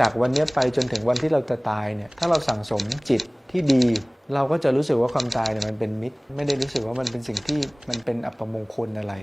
จากวันนี้ไปจนถึงวันที่เราจะตายเนี่ยถ้าเราสั่งสมจิตที่ดี เราก็จะรู้สึกว่าความตายเนี่ยมันเป็นมิตร ไม่ได้รู้สึกว่ามันเป็นสิ่งที่มันเป็นอัปมงคลอะไร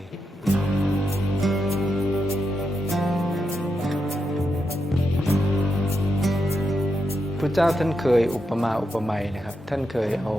พระเจ้าท่านเคยอุปมาอุปไมยนะครับ ท่านเคยเอา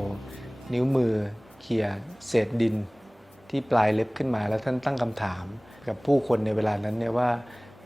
นิ้วมือเขี่ยเศษดินที่ปลายเล็บขึ้นมา แล้วท่านตั้งคำถามกับผู้คนในเวลานั้นเนี่ยว่า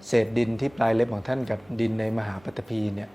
เศษดินที่ปลายเล็บของท่านกับดินในมหาปฐพีเนี่ย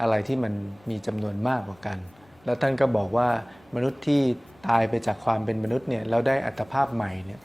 อะไรที่มันมีจำนวนมากกว่ากัน แล้วท่านก็บอกว่ามนุษย์ที่ตายไปจากความเป็นมนุษย์เนี่ยแล้วได้อัตภาพใหม่เนี่ย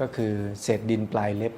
ก็คือเศษดินปลายเล็บ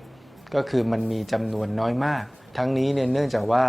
ก็คือมันมีจำนวนน้อยมาก ทั้งนี้เนี่ยเนื่องจากว่า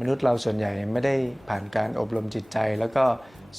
มนุษย์เราส่วนใหญ่ไม่ได้ผ่านการอบรมจิตใจ แล้วก็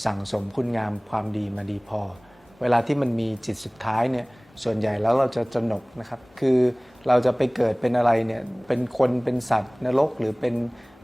สั่งสมคุณงามความดีมาดีพอ เวลาที่มันมีจิตสุดท้ายเนี่ย ส่วนใหญ่แล้วเราจะจนกนะครับ คือเราจะไปเกิดเป็นอะไรเนี่ย เป็นคนเป็นสัตว์นรกหรือเป็น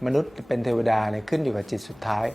มนุษย์เป็นเทวดาเนี่ยขึ้นอยู่กับจิตสุดท้าย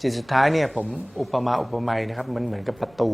จิตสุดท้ายเนี่ยผมอุปมาอุปไมยนะครับ มันเหมือนกับประตู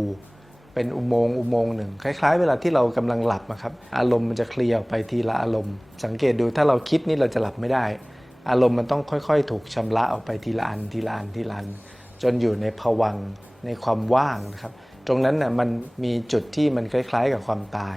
เป็นอุโมงค์อุโมงค์หนึ่งคล้ายๆ เวลาที่เรากำลังหลับอะครับ อารมณ์มันจะเคลียร์ออกไปทีละอารมณ์ สังเกตดูถ้าเราคิดนี่เราจะหลับไม่ได้ อารมณ์มันต้องค่อยๆ ถูกชำระออกไปทีละอันทีละอันทีละอันจนอยู่ในภวังในความว่างนะครับ ตรงนั้นน่ะมันมีจุดที่มันคล้าย ๆ กับความตาย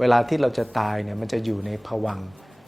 เวลาที่เราจะตายเนี่ยมันจะอยู่ในภวัง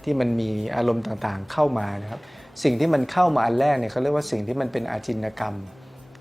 ที่มันมีอารมณ์ต่างๆเข้ามานะครับ สิ่งที่มันเข้ามาอันแรกเนี่ยเขาเรียกว่าสิ่งที่มันเป็นอาจินกรรม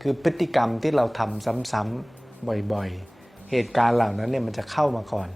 คือพฤติกรรมที่เราทำซ้ำๆบ่อยๆ เหตุการณ์เหล่านั้นเนี่ยมันจะเข้ามาก่อน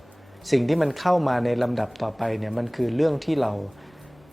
สิ่งที่มันเข้ามาในลำดับต่อไปเนี่ยมันคือเรื่องที่เรา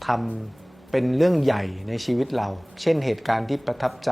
ทำเป็นเรื่องใหญ่ในชีวิตเรา เช่นเหตุการณ์ที่ประทับใจ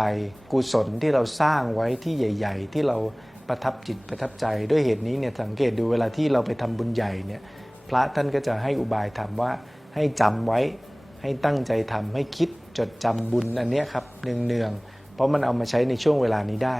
กุศลที่เราสร้างไว้ที่ใหญ่ ๆ ที่เรา ประทับจิตประทับใจด้วยเหตุนี้เนี่ยสังเกตดูเวลาที่เราไปทำบุญใหญ่เนี่ยพระท่านก็จะให้อุบายทำว่าให้จำไว้ให้ตั้งใจทำให้คิดจดจำบุญอันเนี้ยครับเนืองๆเพราะมันเอามาใช้ในช่วงเวลานี้ได้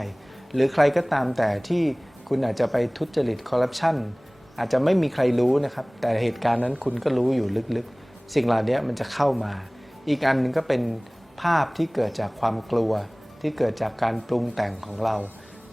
หรือใครก็ตามแต่ที่คุณอาจจะไปทุจริตคอร์รัปชันอาจจะไม่มีใครรู้นะครับ แต่เหตุการณ์นั้นคุณก็รู้อยู่ลึกๆ สิ่งเหล่านี้มันจะเข้ามา อีกอันหนึงก็เป็นภาพที่เกิดจากความกลัว ที่เกิดจากการปรุงแต่งของเรา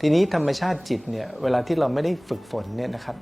ทีนี้ธรรมชาติจิตเนี่ยเวลาที่เราไม่ได้ฝึกฝนเนี่ยนะครับ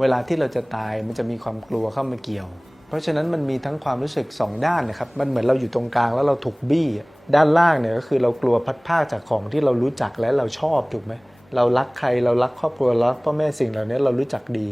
เวลาที่เราจะตายมันจะมีความกลัวเข้ามาเกี่ยว เพราะฉะนั้นมันมีทั้งความรู้สึก 2 ด้านนะครับ มันเหมือนเราอยู่ตรงกลางแล้วเราถูกบี้ ด้านล่างเนี่ยก็คือเรากลัวพัดพราจากของที่เรารู้จักและเราชอบถูกไหมเรารักใครเรารักครอบครัวรักพ่อแม่สิ่งเหล่านี้เรารู้จักดี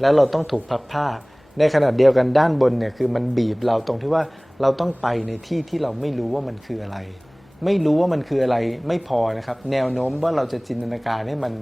แล้วเราต้องถูกพัดพราในขณะเดียวกันด้านบนเนี่ยคือมันบีบเราตรงที่ว่าเราต้องไปในที่ที่เราไม่รู้ว่ามันคืออะไร ไม่รู้ว่ามันคืออะไรไม่พอนะครับ แนวโน้มว่าเราจะจินตนาการให้มัน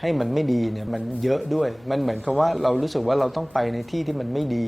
ให้มันไม่ดีเนี่ยมันเยอะด้วย มันเหมือนกับว่าเรารู้สึกว่าเราต้องไปในที่ที่มันไม่ดี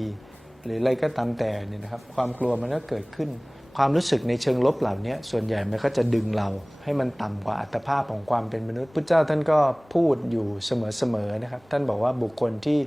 หรืออะไรก็ตามแต่เนี่ยนะครับ ความกลัวมันก็เกิดขึ้น ความรู้สึกในเชิงลบเหล่านี้ส่วนใหญ่มันก็จะดึงเรา ให้มันต่ำกว่าอัตภาพของความเป็นมนุษย์ พุทธเจ้าท่านก็พูดอยู่เสมอๆนะครับ ท่านบอกว่าบุคคลที่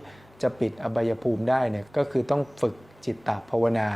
จะปิดอบายภูมิได้เนี่ยก็คือต้องฝึกจิตตภาวนา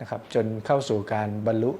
นะครับจนเข้าสู่การบรรลุ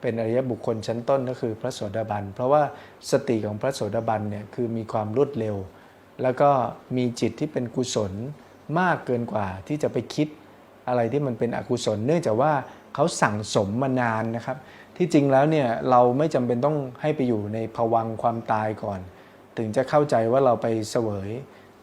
เป็นอริยบุคคลชั้นต้นก็คือพระโสดาบัน เพราะว่าสติของพระโสดาบันเนี่ยคือมีความรวดเร็ว แล้วก็มีจิตที่เป็นกุศลมากเกินกว่าที่จะไปคิดอะไรที่มันเป็นอกุศล เนื่องจากว่าเขาสั่งสมมานานนะครับ ที่จริงแล้วเนี่ยเราไม่จำเป็นต้องให้ไปอยู่ในภวังความตายก่อน ถึงจะเข้าใจว่าเราไปเสวย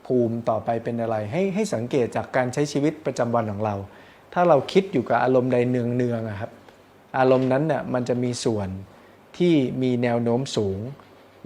ภูมิต่อไปเป็นอะไร ให้ให้สังเกตจากการใช้ชีวิตประจำวันของเรา ถ้าเราคิดอยู่กับอารมณ์ใดเนืองๆอะครับ อารมณ์นั้นเนี่ยมันจะมีส่วนที่มีแนวโน้มสูง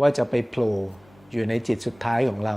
ว่าจะไปโผล่อยู่ในจิตสุดท้ายของเรา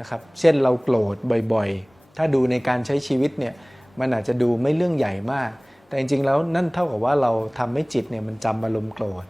นะครับ เช่นเราโกรธบ่อยๆ ถ้าดูในการใช้ชีวิตเนี่ยมันอาจจะดูไม่เรื่องใหญ่มาก แต่จริงๆแล้วนั่นเท่ากับว่าเราทำให้จิตเนี่ยมันจำอารมณ์โกรธ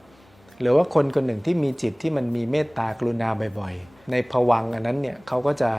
หรือว่าคนคนหนึ่งที่มีจิตที่มันมีเมตตากรุณาบ่อยๆ ในภวังอันนั้นเนี่ยเขาก็จะ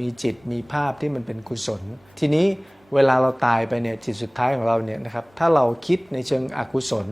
มีจิตมีภาพที่มันเป็นกุศล ทีนี้ เวลาเราตายไปเนี่ยจิตสุดท้ายของเราเนี่ยนะครับถ้าเราคิดในเชิงอกุศล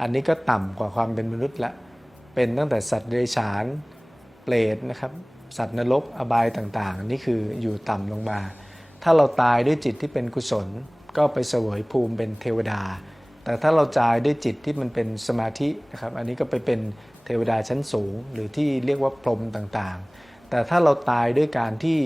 อันนี้ก็ต่ำกว่าความเป็นมนุษย์ละเป็นตั้งแต่สัตว์เดรัจฉานเปรตนะครับสัตว์นรกอบายต่างๆ นี่คืออยู่ต่ำลงมา ถ้าเราตายด้วยจิตที่เป็นกุศล ก็ไปเสวยภูมิเป็นเทวดา แต่ถ้าเราตายด้วยจิตที่มันเป็นสมาธินะครับอันนี้ก็ไปเป็นเทวดาชั้นสูง หรือที่เรียกว่าพรหมต่างๆ แต่ถ้าเราตายด้วยการที่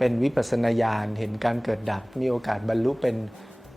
เป็นวิปัสสนาญาณเห็นการเกิดดับ มีโอกาสบรรลุเป็น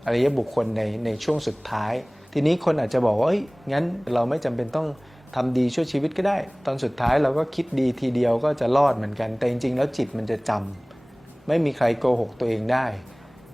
อริยบุคคลในในช่วงสุดท้าย ทีนี้คนอาจจะบอกว่าเอ้ยงั้นเราไม่จำเป็นต้องทำดีช่วยชีวิตก็ได้ ตอนสุดท้ายเราก็คิดดีทีเดียวก็จะรอดเหมือนกัน แต่จริงๆ แล้วจิตมันจะจำไม่มีใครโกหกตัวเองได้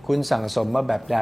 คุณสั่งสมมาแบบใด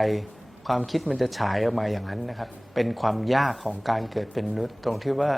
ความคิดมันจะฉายออกมาอย่างนั้นนะครับ เป็นความยากของการเกิดเป็นมนุษย์ตรงที่ว่า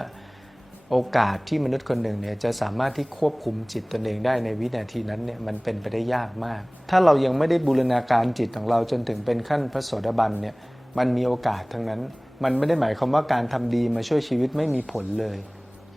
โอกาสที่มนุษย์คนหนึ่งเนี่ยจะสามารถที่ควบคุมจิตตนเองได้ในวินาทีนั้นเนี่ยมันเป็นไปได้ยากมาก ถ้าเรายังไม่ได้บูรณาการจิตของเราจนถึงเป็นขั้นพระโสดาบันเนี่ยมันมีโอกาสทั้งนั้น มันไม่ได้หมายความว่าการทำดีมาช่วยชีวิตไม่มีผลเลย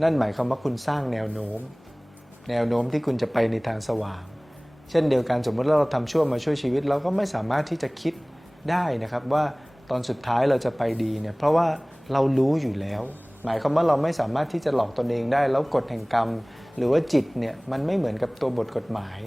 นั่นหมายความว่าคุณสร้างแนวโน้ม แนวโน้มที่คุณจะไปในทางสว่าง เช่นเดียวกันสมมติว่าเราทำชั่วมาช่วยชีวิต เราก็ไม่สามารถที่จะคิดได้นะครับว่าตอนสุดท้ายเราจะไปดีเนี่ยเพราะว่าเรารู้อยู่แล้ว หมายความว่าเราไม่สามารถที่จะหลอกตนเองได้ แล้วกฎแห่งกรรม หรือว่าจิตเนี่ยมันไม่เหมือนกับตัวบทกฎหมาย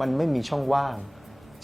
มันไม่มีช่องว่าง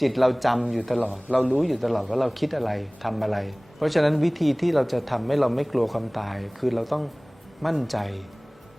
จิตเราจำอยู่ตลอด เรารู้อยู่ตลอดว่าเราคิดอะไรทำอะไร เพราะฉะนั้นวิธีที่เราจะทำให้เราไม่กลัวความตาย คือเราต้องมั่นใจ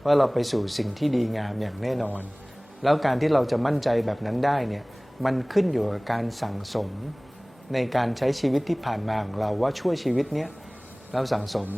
ว่าเราไปสู่สิ่งที่ดีงามอย่างแน่นอน แล้วการที่เราจะมั่นใจแบบนั้นได้เนี่ยมันขึ้นอยู่กับการสั่งสม ในการใช้ชีวิตที่ผ่านมาของเราว่าช่วยชีวิตเนี้ยเราสั่งสม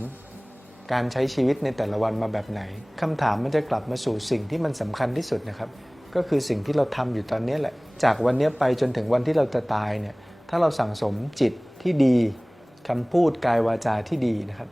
การใช้ชีวิตในแต่ละวันมาแบบไหนคำถามมันจะกลับมาสู่สิ่งที่มันสำคัญที่สุดนะครับ ก็คือสิ่งที่เราทำอยู่ตอนนี้แหละ จากวันนี้ไปจนถึงวันที่เราจะตายเนี่ยถ้าเราสั่งสมจิตที่ดีคำพูดกายวาจาที่ดีนะครับ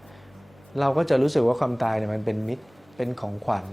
เราก็จะรู้สึกว่าความตายเนี่ยมันเป็นมิตรเป็นของขวัญ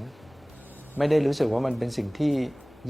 ไม่ได้รู้สึกว่ามันเป็นสิ่งที่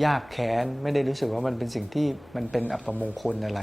ยากแค้น ไม่ได้รู้สึกว่ามันเป็นสิ่งที่มันเป็นอัปมงคลอะไร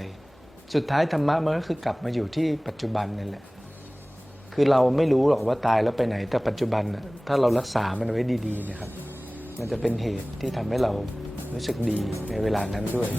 สุดท้ายธรรมะมันก็คือกลับมาอยู่ที่ปัจจุบันนั่นแหละ คือเราไม่รู้หรอกว่าตายแล้วไปไหน แต่ปัจจุบันถ้าเรารักษามันไว้ดีๆนะครับ มันจะเป็นเหตุที่ทำให้เรารู้สึกดีในเวลานั้นด้วย